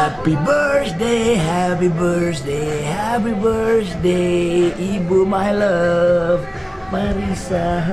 Happy birthday, happy birthday, happy birthday, Ibu my love, Marisa.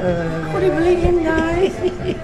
Aku dibeliin guys.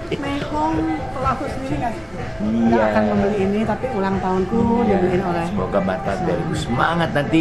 Mehong kalau aku sendiri guys. Nggak Iya. akan membeli ini tapi ulang tahunku iya. dibeliin oleh. Semoga mata dari semangat nanti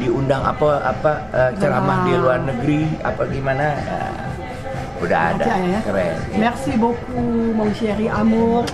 diundang apa apa uh, ceramah di luar negeri apa gimana. Uh, udah ada, ya. keren. Merci beaucoup mon chéri amour.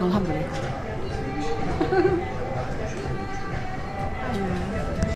Alhamdulillah.